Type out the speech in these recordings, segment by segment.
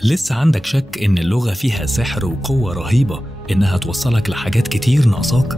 لسه عندك شك إن اللغة فيها سحر وقوة رهيبة إنها توصلك لحاجات كتير ناقصاك؟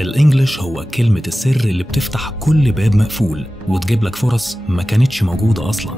الإنجليش هو كلمة السر اللي بتفتح كل باب مقفول وتجيب لك فرص ما كانتش موجودة أصلا.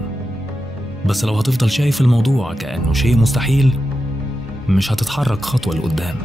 بس لو هتفضل شايف الموضوع كأنه شيء مستحيل مش هتتحرك خطوة لقدام.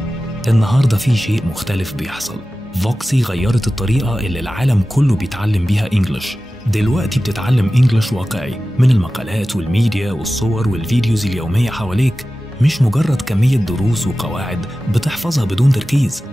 النهاردة في شيء مختلف بيحصل. فوكسي غيرت الطريقة اللي العالم كله بيتعلم بيها إنجليش. دلوقتي بتتعلم English واقعي من المقالات والميديا والصور وال videos اليومية حواليك مش مجرد كمية دروس وقواعد بتحفظها بدون تركيز.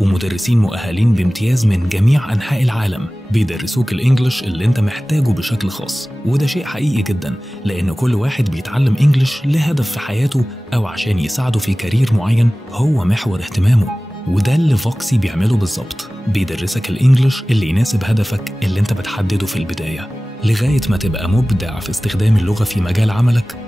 ومدرسين مؤهلين بامتياز من جميع أنحاء العالم بيدرسوك ال English اللي أنت محتاجه بشكل خاص. وده شيء حقيقي جدا لأن كل واحد بيتعلم English لهدف في حياته أو عشان يساعده في career معين هو محور اهتمامه. وده اللي Voxy بيعمله بالظبط. بيدرسك ال English اللي يناسب هدفك اللي أنت بتحدده في البداية لغاية ما تبقى مبدع في استخدام اللغة في مجال عملك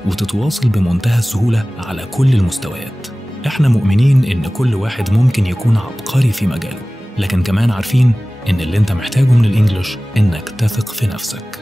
وتتواصل بمنتهى السهولة على كل المستويات. إحنا مؤمنين إن كل واحد ممكن يكون عبقري في مجاله لكن كمان عارفين إن اللي انت محتاجه من ال English إنك تثق في نفسك.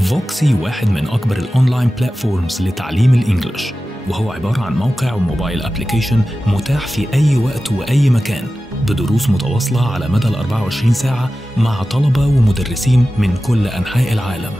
Voxy واحد من أكبر ال online platforms لتعليم ال English. وهو عبارة عن موقع و mobile application متاح في أي وقت وأي مكان بدروس متواصلة على مدى ال 24 ساعة مع طلبة ومدرسين من كل أنحاء العالم.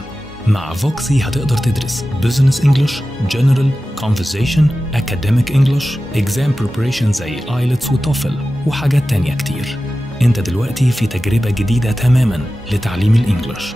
مع Voxy هتقدر تدرس Business English, General, Conversation, Academic English, Exam Preparation زي IELTS و TOEFL وحاجات تانية كتير. انت دلوقتي في تجربة جديدة تماما لتعليم ال English.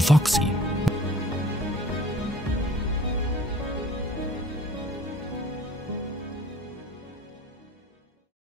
Voxy